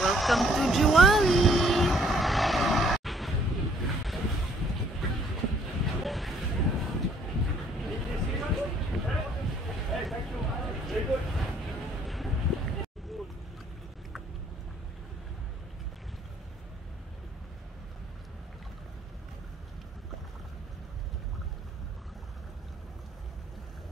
Welcome to Juwali.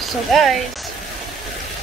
So guys,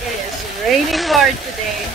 it is raining hard today,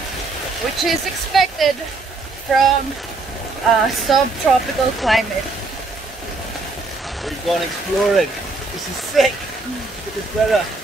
which is expected from a subtropical climate. We've gone exploring. This is sick. Look at this weather.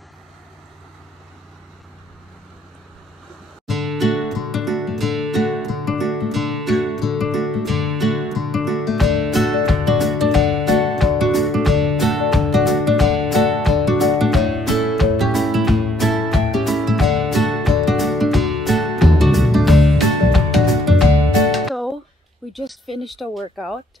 We just finished a workout.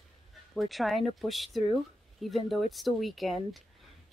We're trying to push through, even though it's the weekend.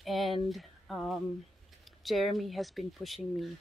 And um, Jeremy has been pushing me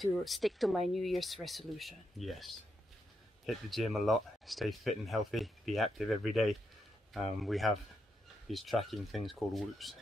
to stick to my New Year's resolution. Yes. Hit the gym a lot, stay fit and healthy, be active every day. Um, we have these tracking things called Whoops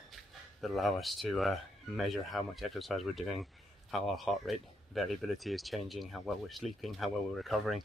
that allow us to uh, measure how much exercise we're doing, how our heart rate variability is changing, how well we're sleeping, how well we're recovering.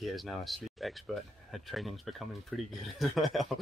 Is now a sleep expert. Her training's becoming pretty good as well.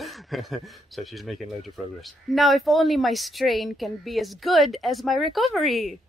so she's making loads of progress. Now, if only my strain can be as good as my recovery.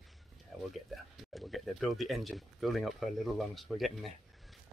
Yeah, we'll get there. Yeah, we'll get there. Build the engine, building up her little lungs. We're getting there.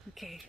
Okay.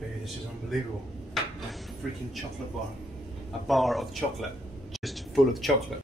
Baby, this is unbelievable. A freaking chocolate bar. A bar of chocolate. Just full of chocolate.